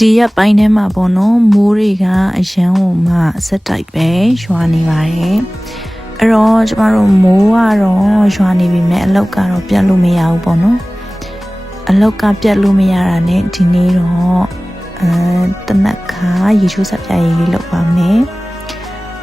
ဒီရက်ပိုင်းထဲမှာပေါ့နော်မိုးတွေကအရန်ဟိုမှဆက်တိုက်ပဲရွာနေပါတယ်အဲ့တော့ကျမတို့မိုးကတော့ရွာနေပြီမဲ့အလောက်ကတော့ပြတ်လို့မရဘူးပေါ့နော်အလောက်ကပြတ်လို့မရတာနဲ့ဒီနေ့တော့အဲတနက်ခါရေချိုးဆက်ပြားရေးလေးလုပ်ပါမယ်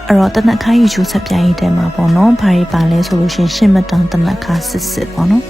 အဲ့တော့တနက်ခါရေချိုးဆက်ပြားရေးတဲမှာပေါ့နော်ဘာတွေပါလဲဆိုလို့ရှရင်ရှင်းမတောင်တနက်ခါစစ်စစ်ပေါ့နော်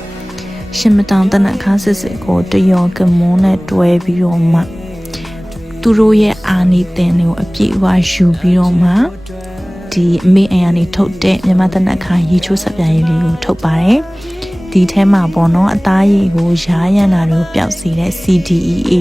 ရှင်မတောင်တနက်ခါစစ်စစ်ကိုတယောကမွန်းနဲ့တွဲပြီးတော့မှ သူတို့ရဲ့အာနီတင်တွေကိုအပြည့်အဝယူပြီးတော့မှဒီအမေအန်ကနေထုတ်တဲ့မြန်မာတနက်ခါရေချိုးဆက်ပြားရည်လေးကိုထုတ်ပါတယ်ဒီထဲမှာပေါ့နော်အသားရည်ကိုရာရန်တာတွေကိုပျောက်စေတဲ့ CDEA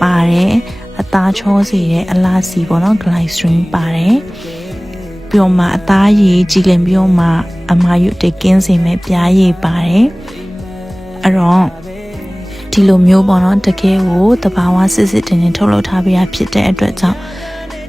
ပါတယ်အသားချောစေတဲ့အလားစီပေါ့နော် glycerin ပါတယ်ပြီးတော့မှအသားရည်ကြည်လင်ပြီးတော့မှအမာရွတ်တကင်းစင်မဲ့ပြားရည်ပါတယ်အဲ့တော့ ဒီလိုမျိုးပေါ့နော်တကယ်ကိုတဘာဝစစ်စစ်တင်တင်ထုတ်လုပ်ထားပေးရဖြစ်တဲ့အတွက်ကြောင့်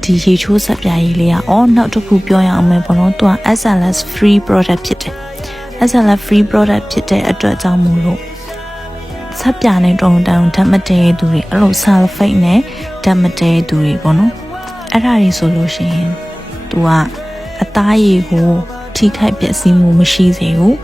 ဒီရေချိုးဆက်ပြားကြီးလေးကအော်နောက်တစ်ခုပြောရအောင်မယ်ပေါ့နော်သူက SLS free product ဖြစ်တယ် SLS free product ဖြစ်တဲ့အတွက်ကြောင့်မို့လို့ဆက်ပြားနဲ့တုံတောင်ဓာတ်မတဲသူတွေအဲ့လို sulfate နဲ့ဓာတ်မတဲသူတွေပေါ့နော်အဲ့ဒါတွေဆိုလို့ရှိရင်သူကအသားရည်ကိုထိခိုက်ပျက်စီးမှုမရှိစေဘူး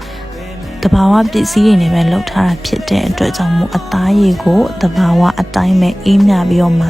တဘာဝပစ္စည်းတွေနဲ့ပဲလှုပ်ထားတာဖြစ်တဲ့အတွက်ကြောင့်မို့အသားရည်ကိုတဘာဝအတိုင်းပဲအေးမြပြီးတော့မှ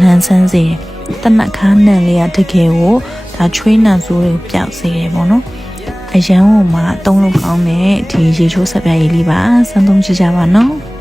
လန်းဆန်းစေတယ်။တနက်ခါနံလေးကတကယ်ကိုဒါချွေးနံဆိုးတွေကိုပျောက်စေတယ်ပေါ့နော်။အရန်ဟိုမှာအသုံးလို့ကောင်းတဲ့ဒီရေချိုးဆက်ပြားရည်လေးပါစမ်းသုံးကြည့်ကြပါနော်။